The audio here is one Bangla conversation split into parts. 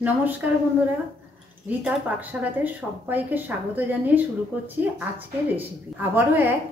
নমস্কার বন্ধুরা রীতার পাকশালাতে সবাইকে স্বাগত জানিয়ে শুরু করছি আজকের রেসিপি আবারও এক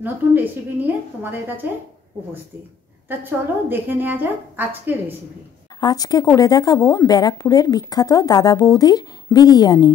নতুন রেসিপি নিয়ে তোমাদের কাছে উপস্থিত। তা চলো দেখে নেওয়া যাক আজকের রেসিপি আজকে করে দেখাবো ব্যারাকপুরের বিখ্যাত দাদা বৌদির বিরিয়ানি।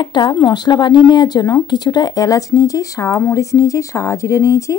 একটা মশলা বানিয়ে নেওয়ার জন্য কিছুটা এলাচ নিয়েছি, সাওয়া মরিচ নিয়েছি, সাওয়া জিরে নিয়েছি,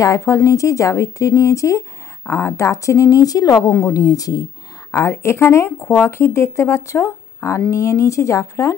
জায়ফল নিয়েছি, জাবিত্রী নিয়েছি, আর দারচিনি নিয়েছি, লবঙ্গ নিয়েছি। আর এখানে খোয়া ক্ষীর দেখতে পাচ্ছ, আর নিয়ে নিয়েছি জাফরান।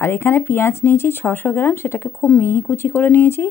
আর এখানে পেঁয়াজ নিয়েছি ছশো গ্রাম, সেটাকে খুব মিহি কুচি করে নিয়েছি।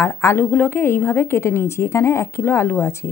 আর আলুগুলোকে এইভাবে কেটে নিয়েছি, এখানে এক কিলো আলু আছে।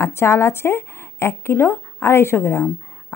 আর চাল আছে এক কিলো আড়াইশো গ্রাম।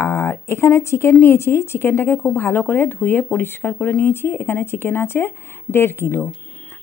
আর এখানে চিকেন নিয়েছি। চিকেনটাকে খুব ভালো করে ধুয়ে পরিষ্কার করে নিয়েছি। এখানে চিকেন আছে দেড় কিলো।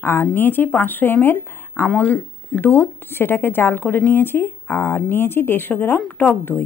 আর নিয়েছি পাঁচশো এমএল আমল দুধ, সেটাকে জাল করে নিয়েছি। আর নিয়েছি দেড়শো গ্রাম টক দই।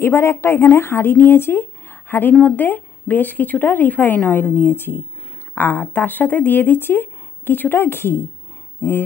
এবার একটা এখানে হাঁড়ি নিয়েছি। হাঁড়ির মধ্যে বেশ কিছুটা রিফাইন অয়েল নিয়েছি। আর তার সাথে দিয়ে দিচ্ছি কিছুটা ঘি।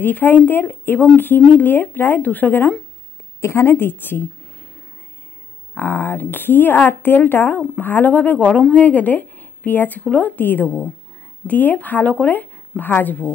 রিফাইন তেল এবং ঘি মিলিয়ে প্রায় দুশো গ্রাম এখানে দিচ্ছি। আর ঘি আর তেলটা ভালোভাবে গরম হয়ে গেলে পেঁয়াজগুলো দিয়ে দেবো। দিয়ে ভালো করে ভাজবো।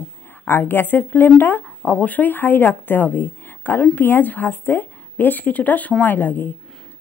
আর গ্যাসের ফ্লেমটা অবশ্যই হাই রাখতে হবে, কারণ পেঁয়াজ ভাজতে বেশ কিছুটা সময় লাগে।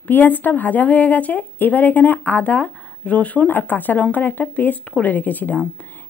পেঁয়াজটা ভাজা হয়ে গেছে, এবার এখানে আদা, রসুন আর কাঁচা লঙ্কার একটা পেস্ট করে রেখেছিলাম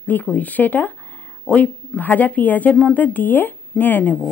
লিকুইড সেটা ওই ভাজা পেঁয়াজের মধ্যে দিয়ে নেড়ে নেব।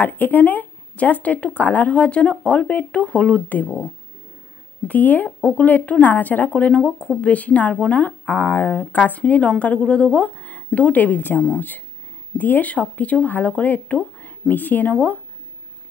আর এখানে জাস্ট একটু কালার হওয়ার জন্য অল্প একটু হলুদ দেব। দিয়ে ওগুলো একটু নাড়াচাড়া করে নেব, খুব বেশি নাড়বো না। আর কাশ্মীরি লঙ্কার গুঁড়ো দেবো, দু টেবিল চামচ। দিয়ে সব কিছু ভালো করে একটু মিশিয়ে নেব।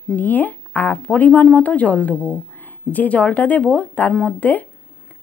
নিয়ে আর পরিমাণ মতো জল দেবো। যে জলটা দেব, তার মধ্যে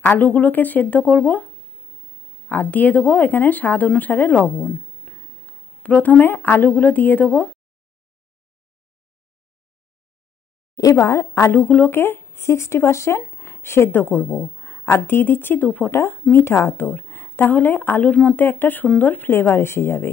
আলুগুলোকে সেদ্ধ করব। আর দিয়ে দেবো এখানে স্বাদ অনুসারে লবণ। প্রথমে আলুগুলো দিয়ে দেবো। এবার আলুগুলোকে সিক্সটি পারসেন্ট সেদ্ধ করব। আর দিয়ে দিচ্ছি দু ফোঁটা মিঠা আতর। তাহলে আলুর মধ্যে একটা সুন্দর ফ্লেভার এসে যাবে।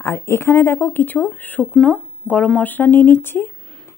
আর এখানে দেখো কিছু শুকনো গরম মশলা নিয়ে নিচ্ছি।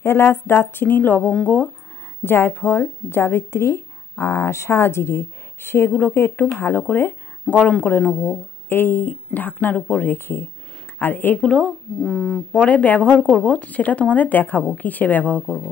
এলাচ, দারচিনি, লবঙ্গ, জায়ফল, জাবিত্রী আর সাহাজিরে সেগুলোকে একটু ভালো করে গরম করে নেব এই ঢাকনার উপর রেখে। আর এগুলো পরে ব্যবহার করব, সেটা তোমাদের দেখাবো কিসে ব্যবহার করব।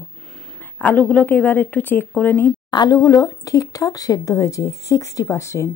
আলুগুলোকে এবার একটু চেক করে নিই। আলুগুলো ঠিকঠাক সেদ্ধ হয়েছে সিক্সটি পারসেন্ট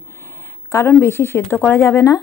কারণ বেশি সেদ্ধ করা যাবে না।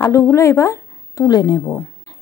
আলুগুলো এবার তুলে নেব।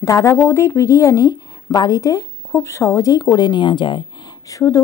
দাদা বৌদির বিরিয়ানি বাড়িতে খুব সহজেই করে নেওয়া যায়। শুধু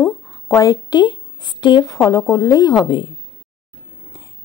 কয়েকটি স্টেপ ফলো করলেই হবে।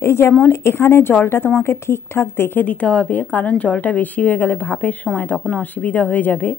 এই যেমন এখানে জলটা তোমাকে ঠিকঠাক দেখে দিতে হবে, কারণ জলটা বেশি হয়ে গেলে ভাপের সময় তখন অসুবিধা হয়ে যাবে।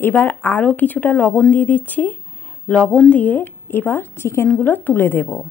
এবার আরও কিছুটা লবণ দিয়ে দিচ্ছি। লবণ দিয়ে এবার চিকেনগুলো তুলে দেব।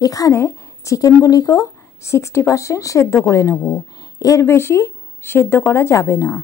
এখানে চিকেনগুলিকেও সিক্সটি পারসেন্ট সেদ্ধ করে নেব। এর বেশি সেদ্ধ করা যাবে না।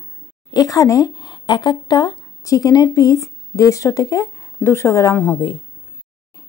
এখানে এক একটা চিকেনের পিস দেড়শো থেকে দুশো গ্রাম হবে।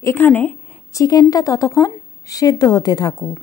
এখানে চিকেনটা ততক্ষণ সেদ্ধ হতে থাকুক।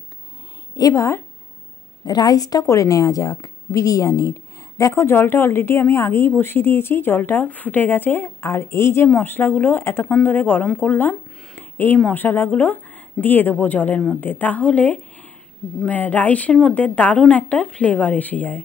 এবার রাইসটা করে নেওয়া যাক বিরিয়ানির। দেখো, জলটা অলরেডি আমি আগেই বসিয়ে দিয়েছি, জলটা ফুটে গেছে। আর এই যে মশলাগুলো এতক্ষণ ধরে গরম করলাম, এই মশলাগুলো দিয়ে দেবো জলের মধ্যে। তাহলে রাইসের মধ্যে দারুণ একটা ফ্লেভার এসে যায়।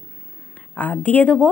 আর দিয়ে দেবো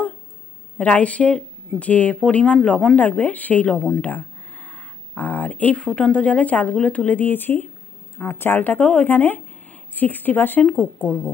রাইসের যে পরিমাণ লবণ লাগবে, সেই লবণটা। আর এই ফুটন্ত জলে চালগুলো তুলে দিয়েছি। আর চালটাকেও এখানে সিক্সটি পারসেন্ট কুক করব।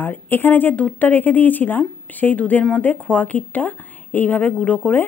আর এখানে যে দুধটা রেখে দিয়েছিলাম, সেই দুধের মধ্যে খোয়া ক্ষীরটা এইভাবে গুঁড়ো করে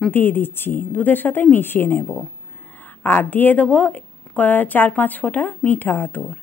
দিয়ে দিচ্ছি। দুধের সাথে মিশিয়ে নেব। আর দিয়ে দেবো চার পাঁচ ফোঁটা মিঠা আতর।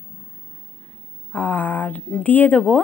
আর দিয়ে দেবো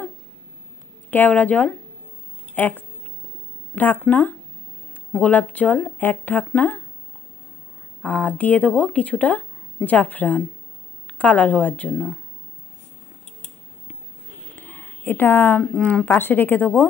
কেওড়া জল, এক ঢাকনা, গোলাপ জল, এক ঢাকনা। আর দিয়ে দেবো কিছুটা জাফরান, কালার হওয়ার জন্য। এটা পাশে রেখে দেবো।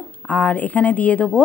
আর এখানে দিয়ে দেবো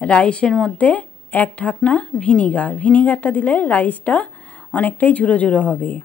রাইসের মধ্যে এক ঢাকনা ভিনিগার। ভিনিগারটা দিলে রাইসটা অনেকটাই ঝুরো ঝুরো হবে।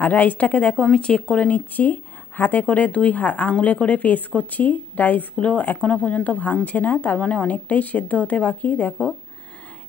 আর রাইসটাকে দেখো, আমি চেক করে নিচ্ছি। হাতে করে দুই আঙুলে করে পেস্ট করছি। রাইসগুলো এখনও পর্যন্ত ভাঙছে না, তার মানে অনেকটাই সেদ্ধ হতে বাকি। দেখো,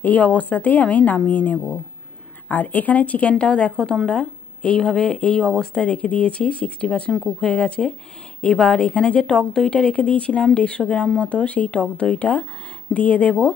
এই অবস্থাতেই আমি নামিয়ে নেব। আর এখানে চিকেনটাও দেখো তোমরা এইভাবে এই অবস্থায় রেখে দিয়েছি সিক্সটি পার্সেন্ট কুক হয়ে গেছে। এবার এখানে যে টক দইটা রেখে দিয়েছিলাম, দেড়শো গ্রাম মতো, সেই টক দইটা দিয়ে দেব।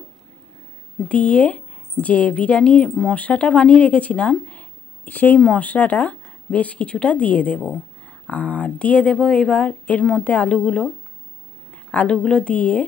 দিয়ে যে বিরিয়ানির মশলাটা বানিয়ে রেখেছিলাম, সেই মশলাটা বেশ কিছুটা দিয়ে দেব। আর দিয়ে দেব এবার এর মধ্যে আলুগুলো। আলুগুলো দিয়ে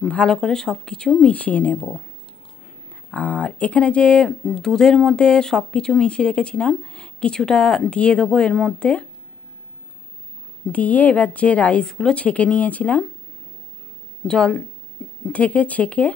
ভালো করে সব কিছু মিশিয়ে নেব। আর এখানে যে দুধের মধ্যে সব কিছু মিশিয়ে রেখেছিলাম, কিছুটা দিয়ে দেবো এর মধ্যে। দিয়ে এবার যে রাইসগুলো ছেঁকে নিয়েছিলাম, জল থেকে ছেঁকে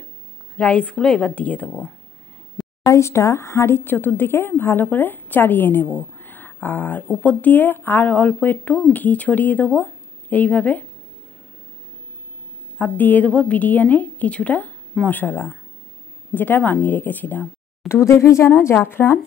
রাইসগুলো এবার দিয়ে দেবো। রাইসটা হাঁড়ির চতুর্দিকে ভালো করে চালিয়ে নেব। আর উপর দিয়ে আর অল্প একটু ঘি ছড়িয়ে দেবো এইভাবে। আর দিয়ে দেবো বিরিয়ানি কিছুটা মশলা। যেটা বানিয়ে রেখেছিলাম। দুধে ভিজানো জাফরান,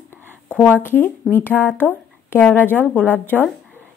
খোয়া ক্ষীর, মিঠা আতর, কেওড়া জল, গোলাপ জল,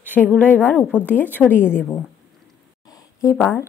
সেগুলো এবার উপর দিয়ে ছড়িয়ে দেব। এবার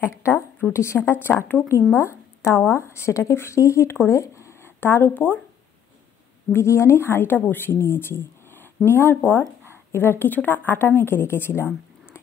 একটা রুটি সেঁকার চাটু কিংবা তাওয়া সেটাকে ফ্রি হিট করে তার উপর বিরিয়ানির হাঁড়িটা বসিয়ে নিয়েছি। নেওয়ার পর এবার কিছুটা আটা মেখে রেখেছিলাম।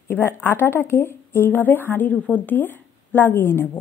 এবার আটাটাকে এইভাবে হাঁড়ির উপর দিয়ে লাগিয়ে নেব।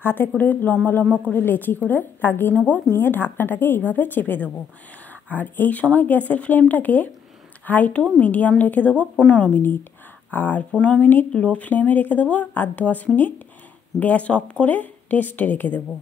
হাতে করে লম্বা লম্বা করে লেচি করে লাগিয়ে নেব, নিয়ে ঢাকনাটাকে এইভাবে চেপে দেবো। আর এই সময় গ্যাসের ফ্লেমটাকে হাই টু মিডিয়াম রেখে দেবো পনেরো মিনিট। আর পনেরো মিনিট লো ফ্লেমে রেখে দেবো আর দশ মিনিট গ্যাস অফ করে রেস্টে রেখে দেবো।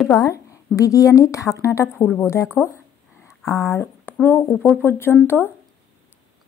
এবার বিরিয়ানির ঢাকনাটা খুলবো, দেখো। আর পুরো উপর পর্যন্ত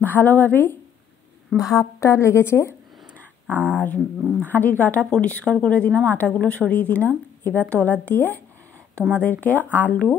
ভালোভাবেই ভাপটা লেগেছে। আর হাঁড়ির গাটা পরিষ্কার করে দিলাম, আটাগুলো সরিয়ে দিলাম। এবার তলার দিয়ে তোমাদেরকে আলু,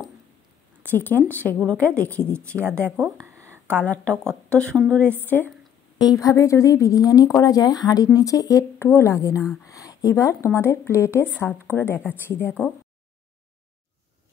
চিকেন সেগুলোকে দেখিয়ে দিচ্ছি। আর দেখো, কালারটাও কত সুন্দর এসছে। এইভাবে যদি বিরিয়ানি করা যায়, হাঁড়ির নিচে একটুও লাগে না। এবার তোমাদের প্লেটে সার্ভ করে দেখাচ্ছি, দেখো।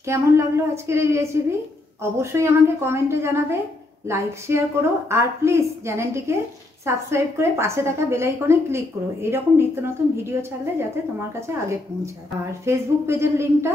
কেমন লাগল আজকের এই রেসিপি অবশ্যই আমাকে কমেন্টে জানাবে। লাইক শেয়ার করো, আর প্লিজ চ্যানেলটিকে সাবস্ক্রাইব করে পাশে থাকা বেলাইকনে ক্লিক করো। এইরকম নিত্য নতুন ভিডিও ছাড়লে যাতে তোমার কাছে আগে পৌঁছায়। আর ফেসবুক পেজের লিঙ্কটা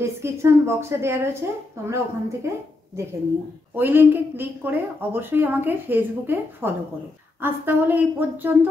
ডিসক্রিপশন বক্সে দেওয়া রয়েছে, তোমরা ওখান থেকে দেখে নিও। ওই লিঙ্কে ক্লিক করে অবশ্যই আমাকে ফেসবুকে ফলো করো। আজ তাহলে এই পর্যন্ত।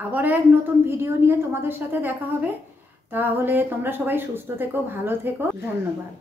আবার এক নতুন ভিডিও নিয়ে তোমাদের সাথে দেখা হবে। তাহলে তোমরা সবাই সুস্থ থেকো, ভালো থেকো। ধন্যবাদ।